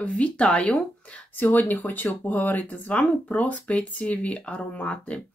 Вітаю! Сьогодні хочу поговорити з вами про спецієві аромати.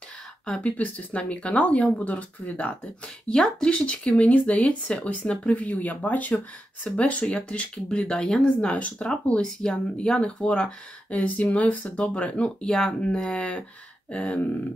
Підписуйтесь на мій канал, я вам буду розповідати. Я трішечки, мені здається, ось на прев'ю я бачу себе, що я трішки бліда. Я не знаю, що трапилось, я я не хвора, е, зі мною все добре. Ну, я не, ем,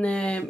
не,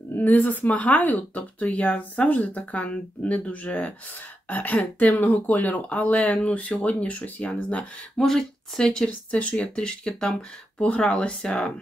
не засмагаю, тобто я завжди така не дуже. темного кольору, але ну, сьогодні щось я не знаю. Може, це через те, що я трішки там погралася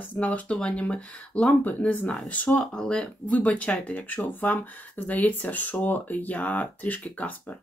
з налаштуваннями лампи, не знаю що, але вибачайте, якщо вам здається, що я трішки Каспер.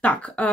Так, е,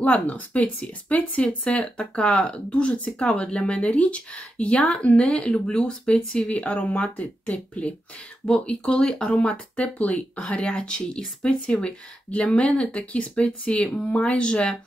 ладно, спеції. Спеції це така дуже цікава для мене річ. Я не люблю спецієві аромати теплі. Бо і коли аромат теплий, гарячий і спецієвий, для мене такі спеції майже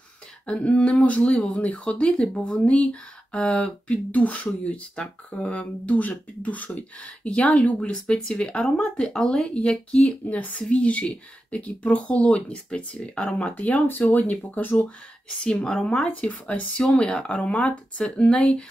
неможливо в них ходити, бо вони. Е, піддушують, так, е, дуже піддушують. Я люблю спецієві аромати, але які е, свіжі, такі прохолодні спецієві аромати. Я вам сьогодні покажу сім ароматів. Сьомий аромат це най,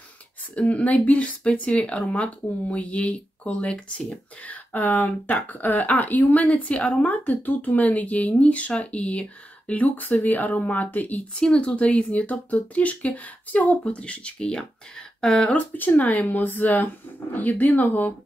найбільш спецієвий аромат у моїй колекції. Так, а, І у мене ці аромати, тут у мене є і ніша, і люксові аромати, і ціни тут різні, тобто трішки всього потрішечки є. Е, розпочинаємо з єдиного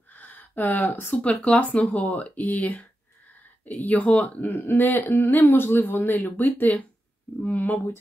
е, суперкласного і його не, неможливо не любити, мабуть,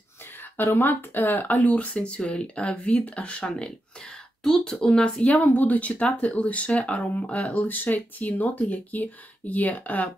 аромат Allure Sensuel від Chanel. Тут у нас я вам буду читати лише аром, е, лише ті ноти, які є е,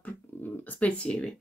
спецієві.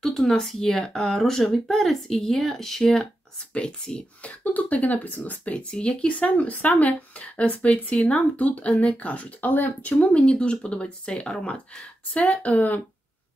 Тут у нас є е, рожевий перець і є ще спеції. Ну, Тут таке написано спеції, які сам, саме спеції нам тут не кажуть. Але чому мені дуже подобається цей аромат? Це,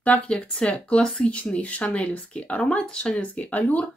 так як це класичний шанелівський аромат, шанелівський алюр,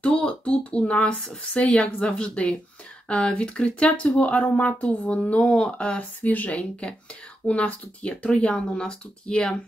то тут у нас все як завжди. Е, відкриття цього аромату, воно е, свіженьке. У нас тут є троян, у нас тут є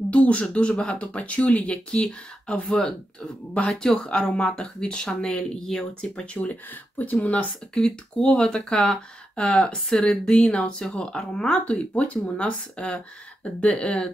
дуже-дуже багато пачулі, які в багатьох ароматах від Шанель є оці пачулі. Потім у нас квіткова така е, середина цього аромату, і потім у нас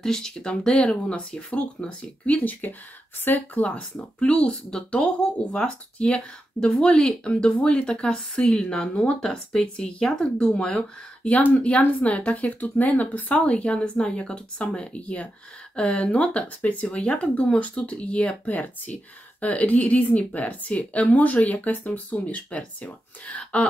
трішечки там дерево, у нас є фрукт, у нас є квіточки все класно. Плюс до того у вас тут є доволі доволі така сильна нота спеції. Я так думаю, я я не знаю, так як тут не написали, я не знаю, яка тут саме є е, нота спецієва. Я так думаю, що тут є перці. Е, різні перці, е, може якась там суміш перців.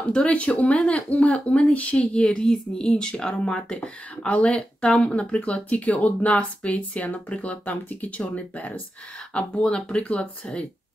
До речі, у мене у мене ще є різні інші аромати, але там, наприклад, тільки одна спеція, наприклад, там тільки чорний перець. Або, наприклад,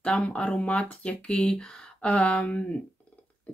там аромат, який. Ем,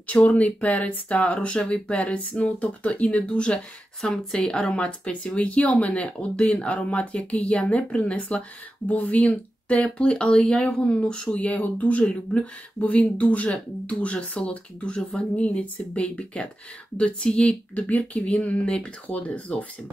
Чорний перець та рожевий перець, ну, тобто і не дуже сам цей аромат спеції. Є у мене один аромат, який я не принесла, бо він теплий, але я його ношу, я його дуже люблю, бо він дуже-дуже солодкий, дуже ванільний це Baby Cat. До цієї добірки він не підходить зовсім.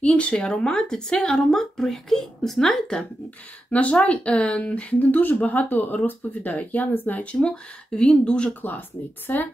Інший аромат це аромат, про який, знаєте, на жаль, е, не дуже багато розповідають. Я не знаю, чому він дуже класний. Це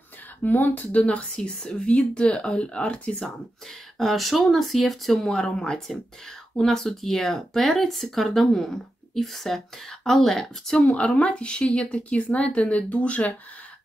Mont de Narcisse від Artisan. Е, що у нас є в цьому ароматі? У нас тут є перець, кардамом і все. Але в цьому ароматі ще є такі, знаєте, не дуже,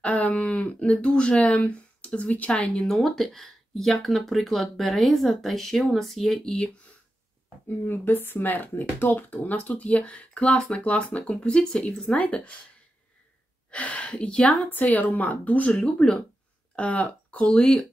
ем, не дуже звичайні ноти, як, наприклад, береза, та ще у нас є і безсмертник. Тобто, у нас тут є класна, класна композиція, і ви знаєте, я цей аромат дуже люблю, е, коли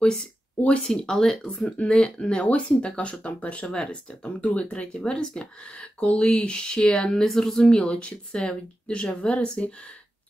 ось осінь, але не не осінь, така, що там 1 вересня, там 2-3 вересня, коли ще не зрозуміло, чи це вже вересень,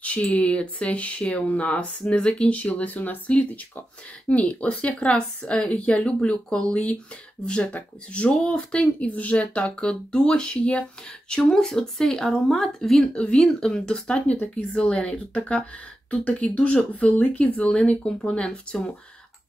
чи це ще у нас не закінчилось у нас літочко. Ні, ось якраз е, я люблю, коли вже так ось жовтень і вже так дощ є. Чомусь оцей аромат, він він ем, достатньо такий зелений. Тут така, тут такий дуже великий зелений компонент в цьому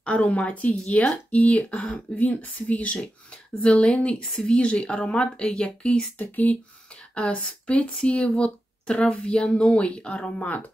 ароматі є, і е, він свіжий, зелений, свіжий аромат, е, якийсь такий е, спецієво трав'яний аромат.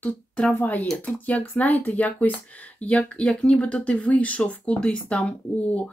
Тут трава є. Тут, як знаєте, якось, як як нібито ти вийшов кудись там у,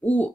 у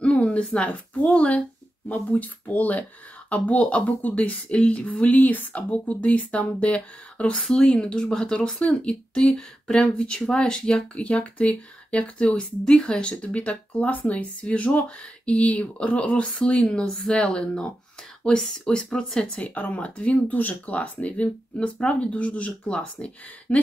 ну, не знаю, в поле, мабуть, в поле, або або кудись в ліс, або кудись там, де рослини, дуже багато рослин, і ти прям відчуваєш, як як, ти як ти ось дихаєш, і тобі так класно і свіжо, і рослинно, зелено. Ось ось про це цей аромат. Він дуже класний, він насправді дуже-дуже класний. Не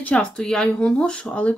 часто я його ношу, але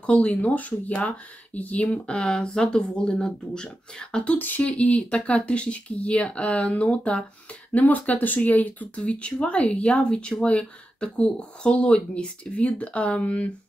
коли е, ношу, я їм е, задоволена дуже. А тут ще і така трішечки є е, нота. Не можу сказати, що я її тут відчуваю. Я відчуваю таку холодність від ем,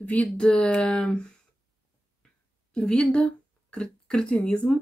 від, від кретинізм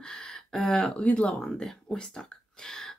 від лаванди. Ось так.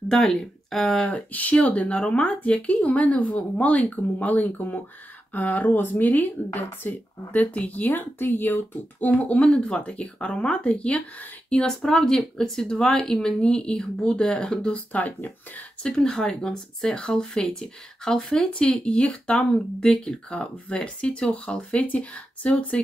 Далі, е, ще один аромат, який у мене в маленькому-маленькому е, розмірі, де це, де ти є, ти є отут. У, у мене два таких аромати є. І насправді ці два і мені їх буде достатньо. Це Penhaligon's, це Halfeti. Halfeti, їх там декілька версій. Цього Halfeti це оцей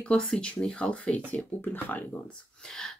класичний Halfeti у Penhaligon's.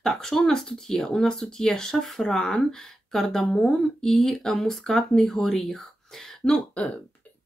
Так, що у нас тут є? У нас тут є шафран, кардамом і е, мускатний горіх. Ну, е,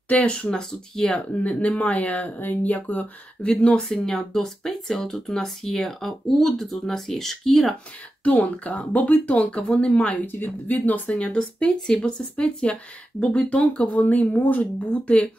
Теж у нас тут є, немає е, ніякого відношення до спеції, але тут у нас є уд, тут у нас є шкіра, тонка. Боби тонка вони мають відношення до спеції, бо це спеція, боби тонка вони можуть бути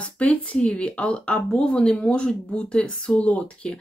спецієві, або вони можуть бути солодкі.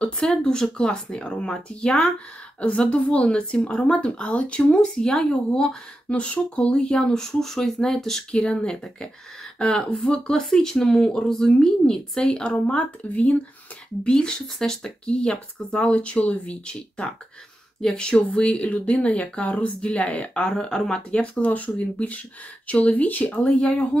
Оце дуже класний аромат. Я задоволена цим ароматом, але чомусь я його ношу, коли я ношу щось, знаєте, шкіряне таке. Е, в класичному розумінні цей аромат, він більше все ж таки, я б сказала, чоловічий. Так. Якщо ви людина, яка розділяє аромати, я б сказала, що він більш чоловічий, але я його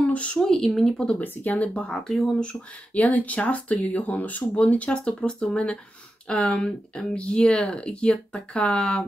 ношу і мені подобається. Я не багато його ношу, я не часто його ношу, бо не часто просто в мене Ем, ем, є є, така,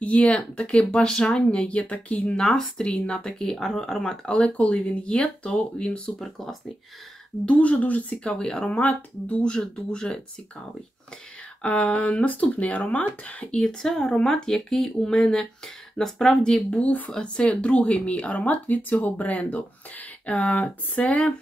є таке бажання, є такий настрій на такий аромат, але коли він є, то він супер класний. Дуже-дуже цікавий аромат, дуже-дуже цікавий. Наступний аромат, і це аромат, який у мене насправді був це другий мій аромат від цього бренду. Це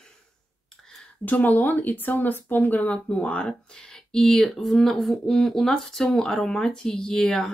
Jo Malone, і це у нас Pomegranate Noir. І в, в, у, нас в цьому ароматі є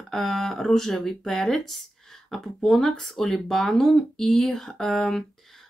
рожевий перець, опопонакс, олібанум і е,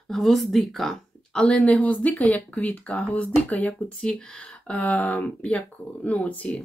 гвоздика. Але не гвоздика як квітка, а гвоздика як оці, е, як, ну, оці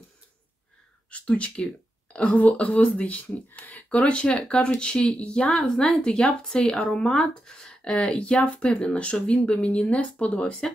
штучки гвоздичні. Коротше кажучи, я, знаєте, я б цей аромат, е, я впевнена, що він би мені не сподобався.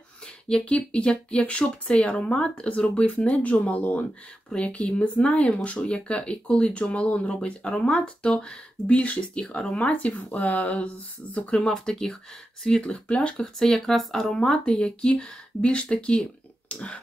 Які, як, Якщо б цей аромат зробив не Джо Малон, про який ми знаємо, що яка, коли Джо Малон робить аромат, то більшість їх ароматів, е, зокрема в таких світлих пляшках, це якраз аромати, які більш такі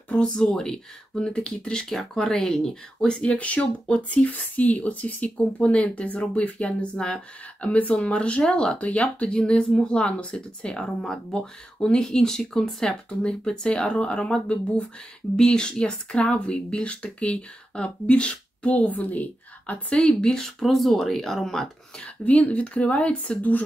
прозорі, вони такі трішки акварельні. Ось якщо б оці всі оці всі компоненти зробив, я не знаю, Мезон Маржела, то я б тоді не змогла носити цей аромат, бо у них інший концепт, у них би цей аромат би був більш яскравий, більш такий, е, більш повний а цей більш прозорий аромат. Він відкривається дуже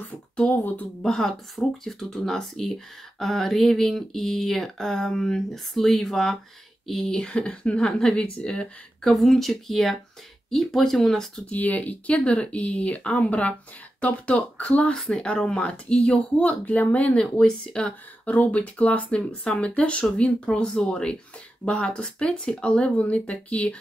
фруктово, тут багато фруктів. Тут у нас і е, ревінь, і е, слива, і навіть е, кавунчик є. І потім у нас тут є і кедр, і амбра. Тобто класний аромат. І його для мене ось е, робить класним саме те, що він прозорий. Багато спецій, але вони такі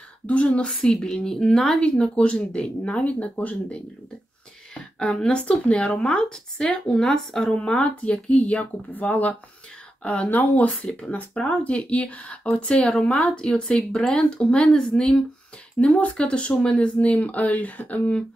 дуже носибільні, навіть на кожен день. Навіть на кожен день люди. Е, наступний аромат це у нас аромат, який я купувала е, на осліп, насправді. І оцей аромат, і оцей бренд, у мене з ним. Не можу сказати, що у мене з ним ем,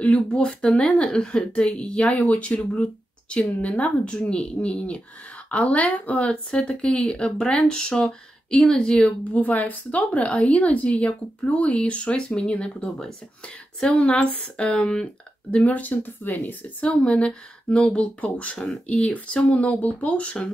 любов та не я його чи люблю, чи ненавиджу, ні, ні, ні. Але е, це такий е, бренд, що іноді буває все добре, а іноді я куплю і щось мені не подобається. Це у нас ем, The Merchant of Venice. І це у мене Noble Potion. І в цьому Noble Potion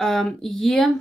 е, є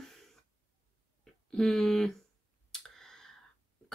м,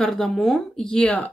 кардамом, є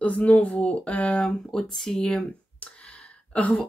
знову е, оці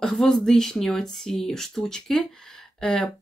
гвоздичні оці штучки. Е,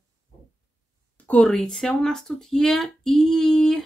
кориця у нас тут є, і.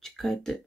Чекайте,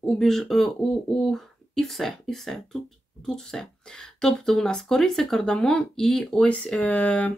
убіж... Е, у, у... і все, і все. Тут тут все. Тобто у нас кориця, кардамон і ось. Е...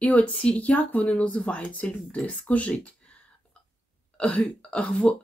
І оці, як вони називаються, люди? Скажіть.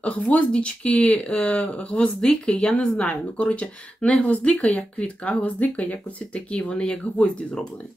Гвоздички, е, гвоздики, я не знаю. Ну, коротше, не гвоздика, як квітка, а гвоздика, як оці такі, вони як гвозді зроблені.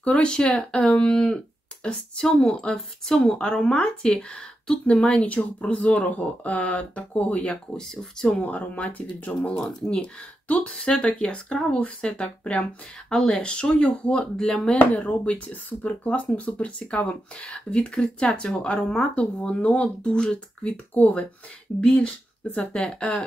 Коротше, ем, в цьому, в цьому ароматі Тут немає нічого прозорого, е, такого як ось в цьому ароматі від Джо Малон. Ні. Тут все так яскраво, все так прям. Але що його для мене робить супер класним, супер цікавим? Відкриття цього аромату, воно дуже квіткове. Більш Зате е,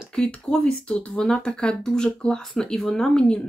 квітковість тут вона така дуже класна, і вона мені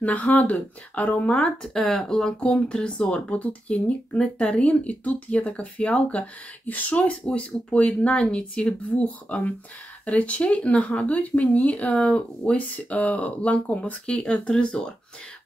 нагадує аромат ланком Трезор, бо тут є нектарин, і тут є така фіалка. І щось ось у поєднанні цих двох ем, речей нагадують мені е, ось е, ланкомовський трезор.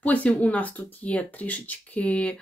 Потім у нас тут є трішечки.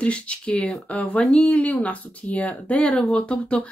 Трішечки ванілі, у нас тут є дерево, тобто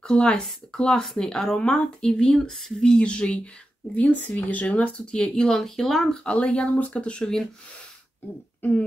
клас, класний аромат, і він свіжий. Він свіжий. У нас тут є іланг-хіланг, але я не можу сказати, що він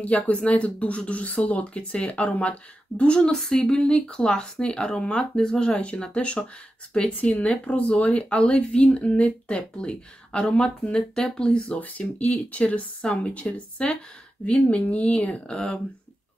якось, знаєте, дуже-дуже солодкий цей аромат. Дуже носибельний, класний аромат, незважаючи на те, що спеції не прозорі, але він не теплий. Аромат не теплий зовсім. І через саме через це він мені е,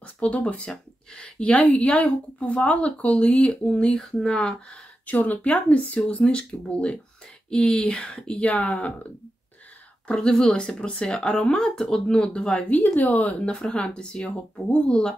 сподобався. Я я його купувала, коли у них на Чорну п'ятницю знижки були. І я продивилася про цей аромат, одно-два відео, на фрагрантиці його погуглила.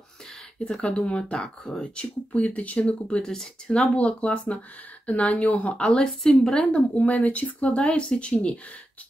І така думаю, так, чи купити, чи не купити. Ціна була класна на нього. Але з цим брендом у мене чи складається, чи ні.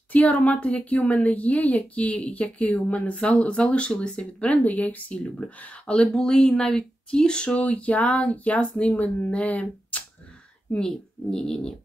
Ті аромати, які у мене є, які які у мене залишилися від бренду, я їх всі люблю. Але були і навіть ті, що я я з ними не. Ні, ні, ні, ні.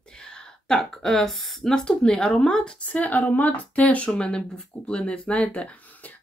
Так, е, наступний аромат це аромат теж у мене був куплений, знаєте,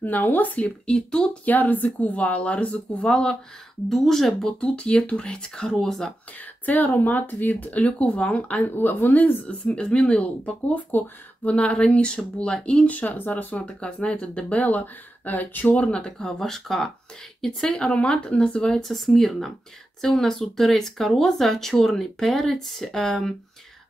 на осліп. І тут я ризикувала. Ризикувала дуже, бо тут є турецька роза. Це аромат від Люкуван. Вони змінили упаковку. Вона раніше була інша, зараз вона така, знаєте, дебела, е, чорна, така важка. І цей аромат називається Смірна. Це у нас у турецька роза, чорний перець. Ем,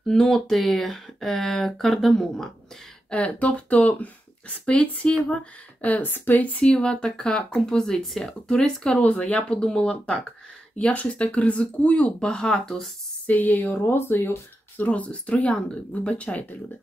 ноти е, кардамома. Е, тобто спецієва е, спецієва така композиція. Турецька роза, я подумала так, я щось так ризикую багато з цією розою, з розою, з трояндою, вибачайте, люди.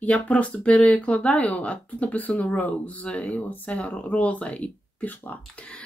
Я просто перекладаю, а тут написано Rose, і оце роза і пішла.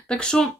Так що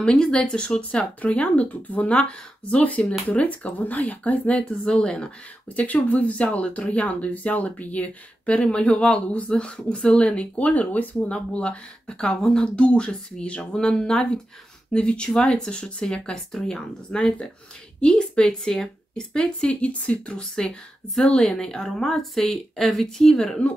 мені здається, що ця троянда тут, вона зовсім не турецька, вона якась, знаєте, зелена. Ось якщо б ви взяли троянду і взяли б її, перемалювали у зелений колір, ось вона була така, вона дуже свіжа, вона навіть не відчувається, що це якась троянда. знаєте. І спеції. І спеції, і цитруси, зелений аромат, цей ветівер, ну,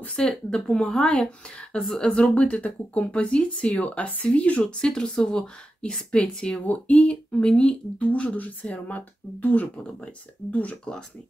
все допомагає зробити таку композицію, свіжу, цитрусову і спецієву. І мені дуже-дуже цей аромат дуже подобається, дуже класний.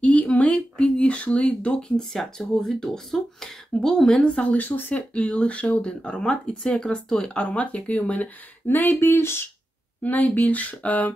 І ми підійшли до кінця цього відосу, бо у мене залишився лише один аромат, і це якраз той аромат, який у мене найбільш найбільш е,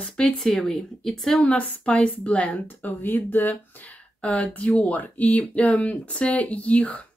спецієвий. І це у нас Spice Blend від е, Dior. І е, це їх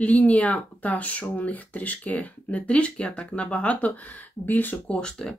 лінія, та, що у них трішки, не трішки, а так набагато більше коштує.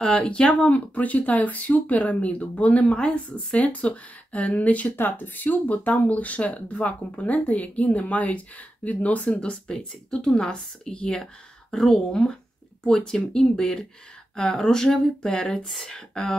Е, я вам прочитаю всю піраміду, бо немає сенсу е, не читати всю, бо там лише два компоненти, які не мають відносин до спецій. Тут у нас є ром, потім імбир, е, рожевий перець,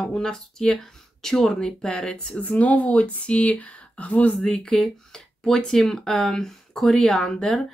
у нас тут є чорний перець, знову ці гвоздики. потім е, коріандр,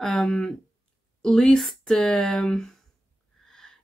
е, лист, е,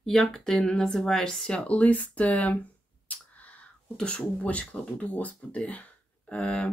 як ти називаєшся, лист, е, отож у борщ кладуть, господи. Е,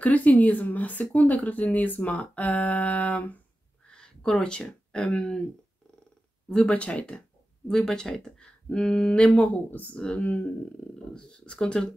Кретинізм, секунда кретинізма. Е, Коротше, е, вибачайте, вибачайте, не можу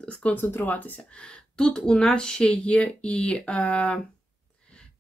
сконцентруватися. Тут у нас ще є і е,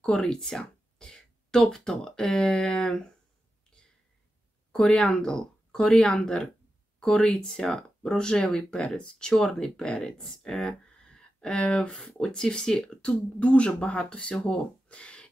кориця. Тобто е, коріандр, коріандр, кориця, рожевий перець, чорний перець. Е, е, оці всі, Тут дуже багато всього.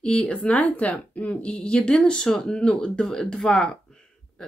І знаєте, єдине, що ну, два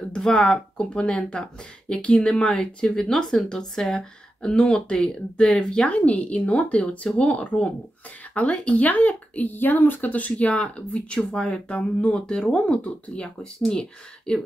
два компонента, які не мають відносин, то це ноти дерев'яні і ноти оцього рому. Але я як я не можу сказати, що я відчуваю там ноти рому тут якось ні.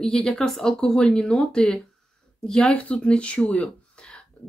Якраз алкогольні ноти, я їх тут не чую.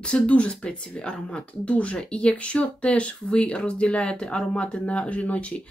Це дуже спецівий аромат. Дуже. І якщо теж ви розділяєте аромати на жіночий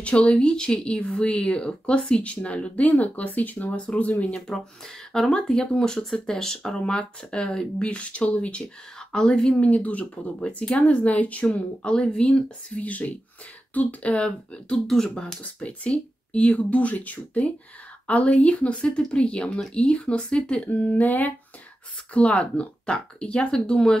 чоловічі, і ви класична людина, класичне у вас розуміння про аромати, я думаю, що це теж аромат е, більш чоловічий. Але він мені дуже подобається. Я не знаю чому, але він свіжий. Тут, е, Тут дуже багато спецій, їх дуже чути, але їх носити приємно, і їх носити не складно. Так, я так думаю,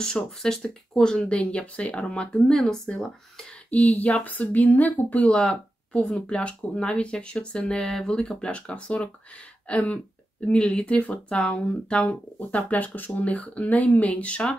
що все ж таки кожен день я б цей аромат не носила. І я б собі не купила повну пляшку, навіть якщо це не велика пляшка, а 40 ем, мл, ота, та, ота пляшка, що у них найменша.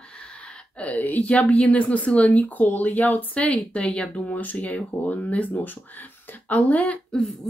Е, я б її не зносила ніколи. Я оце і те, я думаю, що я його не зношу. Але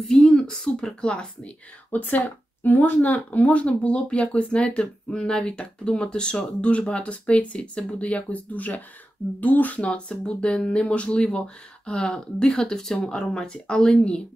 він супер класний. Оце можна можна було б якось, знаєте, навіть так подумати, що дуже багато спецій, це буде якось дуже душно, це буде неможливо е, дихати в цьому ароматі. Але ні,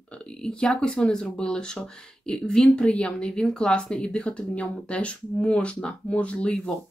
якось вони зробили, що він приємний, він класний, і дихати в ньому теж можна, можливо.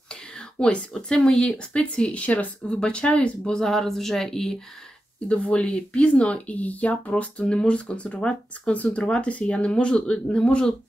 Ось, оце мої спеції. Ще раз вибачаюсь, бо зараз вже і. І доволі пізно, і я просто не можу сконцентруватися, я не можу не можу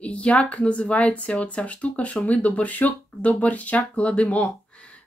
як називається оця штука, що ми до борщу, до борща кладемо.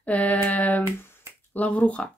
Е, Лавруха.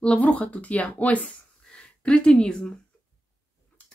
Лавруха тут є. Ось кретинізм.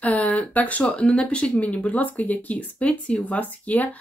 Е, Так що напишіть мені, будь ласка, які спеції у вас є,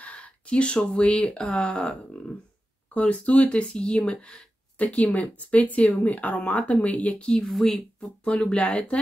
ті, що ви е, користуєтесь їми, такими спеціями, ароматами, які ви полюбляєте.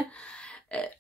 Е,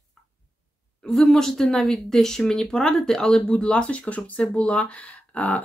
ви можете навіть дещо мені порадити, але, будь ласка, щоб це була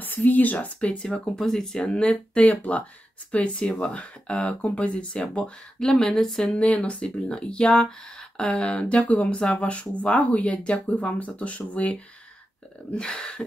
свіжа спецієва композиція, не тепла спецієва а, композиція, бо для мене це не носибельно. Я а, дякую вам за вашу увагу. Я дякую вам за те, що ви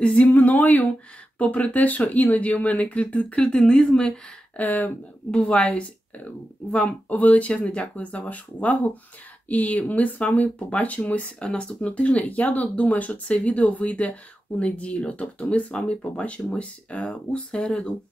зі мною, попри те, що іноді у мене критинизми е, бувають. Е, вам величезне дякую за вашу увагу. І ми з вами побачимось наступного тижня. Я думаю, що це відео вийде у неділю. Тобто ми з вами побачимось е, у середу.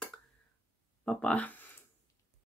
Па-па!